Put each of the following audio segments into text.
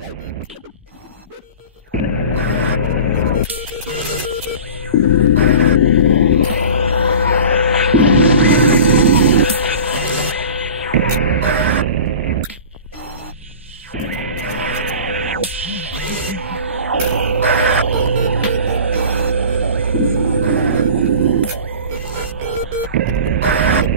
Thank you.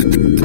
Thank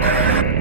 you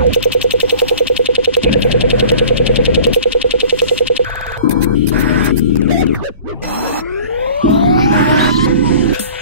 you. Thank you.